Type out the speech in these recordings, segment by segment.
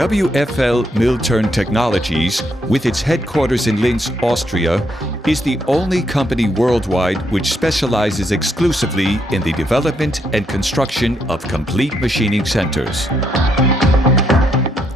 WFL Millturn Technologies, with its headquarters in Linz, Austria, is the only company worldwide which specializes exclusively in the development and construction of complete machining centers.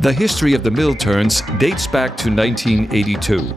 The history of the Millturns dates back to 1982.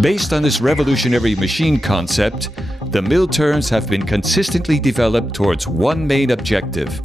Based on this revolutionary machine concept, the Millturns have been consistently developed towards one main objective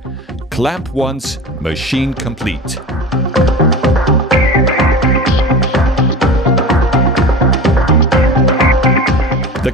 clamp once, machine complete.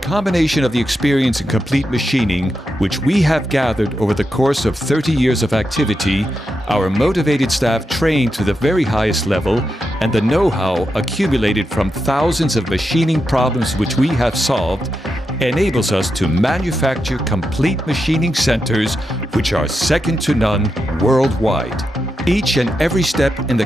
Combination of the experience in complete machining, which we have gathered over the course of 30 years of activity, our motivated staff trained to the very highest level, and the know-how accumulated from thousands of machining problems which we have solved, enables us to manufacture complete machining centers which are second to none worldwide. Each and every step in the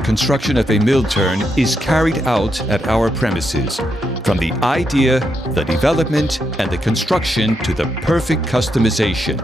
construction of a mill turn is carried out at our premises, from the idea, the development, and the construction to the perfect customization,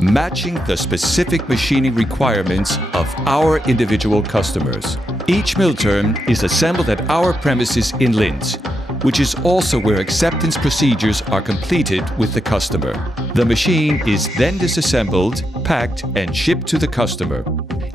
matching the specific machining requirements of our individual customers. Each mill Millturn is assembled at our premises in Linz, which is also where acceptance procedures are completed with the customer. The machine is then disassembled, packed, and shipped to the customer.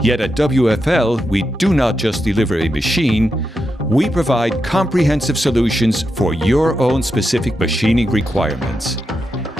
Yet at WFL, we do not just deliver a machine, we provide comprehensive solutions for your own specific machining requirements.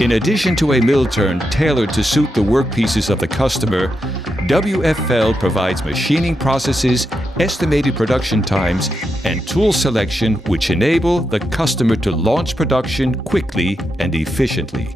In addition to a mill turn tailored to suit the workpieces of the customer, WFL provides machining processes, estimated production times, and tool selection which enable the customer to launch production quickly and efficiently.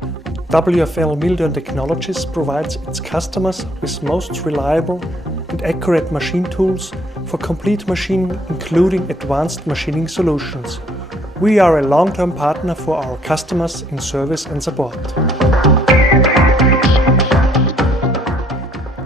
WFL Millturn Technologies provides its customers with most reliable and accurate machine tools for complete machining, including advanced machining solutions. We are a long-term partner for our customers in service and support.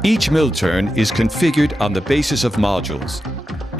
Each mill turn is configured on the basis of modules.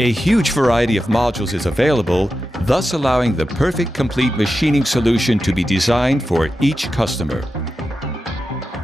A huge variety of modules is available, thus allowing the perfect complete machining solution to be designed for each customer.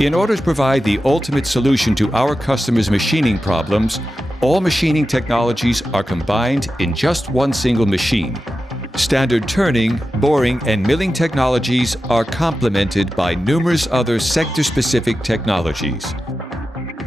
In order to provide the ultimate solution to our customers' machining problems, all machining technologies are combined in just one single machine. Standard turning, boring, and milling technologies are complemented by numerous other sector-specific technologies.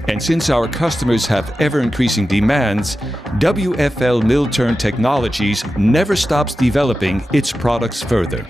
And since our customers have ever-increasing demands, WFL Millturn Technologies never stops developing its products further.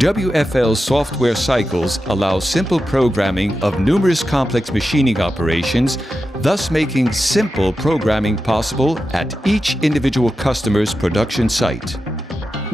WFL software cycles allow simple programming of numerous complex machining operations, thus making simple programming possible at each individual customer's production site.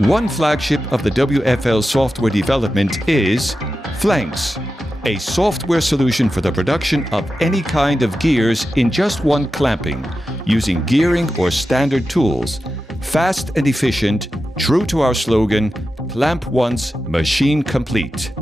One flagship of the WFL software development is Flanks, a software solution for the production of any kind of gears in just one clamping, using gearing or standard tools. Fast and efficient, true to our slogan, Clamp once, machine complete.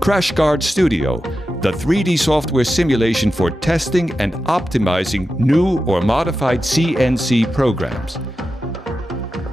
CrashGuard Studio, the 3D software simulation for testing and optimizing new or modified CNC programs.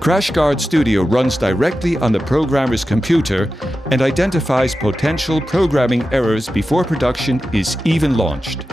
CrashGuard Studio runs directly on the programmer's computer and identifies potential programming errors before production is even launched.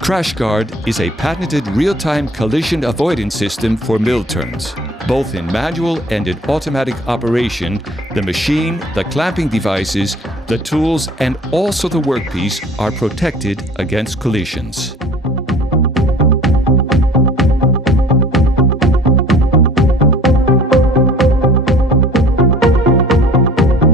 CrashGuard is a patented real-time collision avoidance system for Millturns. Both in manual and in automatic operation, the machine, the clamping devices, the tools, and also the workpiece are protected against collisions.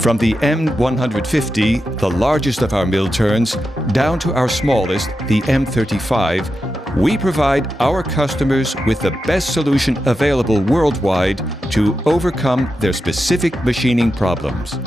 From the M150, the largest of our mill turns, down to our smallest, the M35, we provide our customers with the best solution available worldwide to overcome their specific machining problems.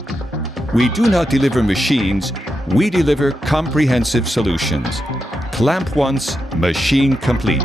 We do not deliver machines, we deliver comprehensive solutions. Clamp once, machine complete.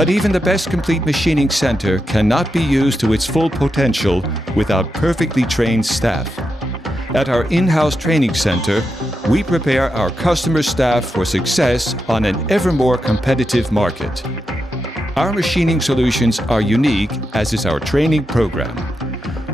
But even the best complete machining center cannot be used to its full potential without perfectly trained staff. At our in-house training center, we prepare our customer staff for success on an ever more competitive market. Our machining solutions are unique, as is our training program.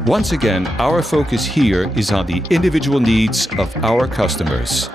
Once again, our focus here is on the individual needs of our customers.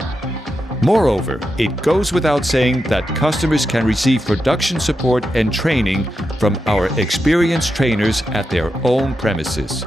Moreover, it goes without saying that customers can receive production support and training from our experienced trainers at their own premises.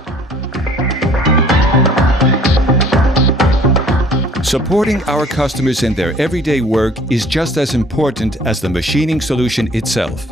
Supporting our customers in their everyday work is just as important as the machining solution itself.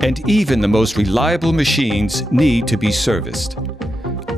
And even the most reliable machines need to be serviced.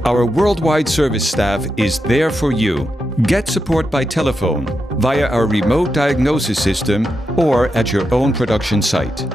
Our worldwide service staff is there for you. Get support by telephone, via our remote diagnosis system, or at your own production site.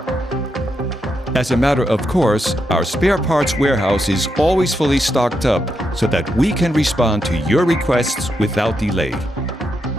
As a matter of course, our spare parts warehouse is always fully stocked up so that we can respond to your requests without delay.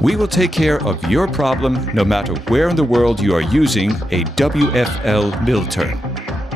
We will take care of your problem no matter where in the world you are using a WFL mill turn.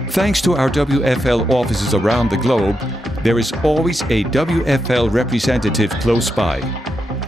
Thanks to our WFL offices around the globe, there is always a WFL representative close by.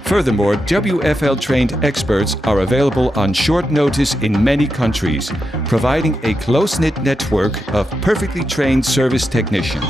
Furthermore, WFL trained experts are available on short notice in many countries, providing a close knit network of perfectly trained service technicians.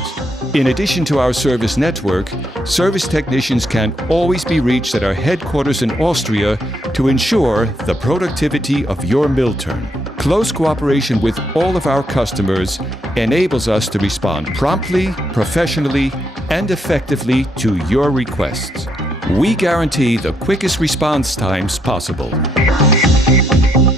In addition to our service network, service technicians can always be reached at our headquarters in Austria to ensure the productivity of your mill turn. Close cooperation with all of our customers enables us to respond promptly, professionally, and effectively to your requests. We guarantee the quickest response times possible.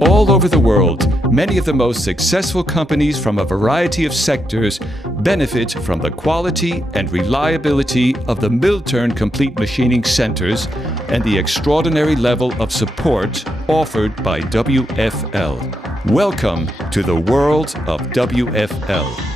All over the world, many of the most successful companies from a variety of sectors benefit from the quality and reliability of the Millturn Complete Machining Centers and the extraordinary level of support offered by WFL. Welcome to the world of WFL.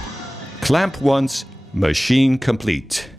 Clamp once, Machine complete.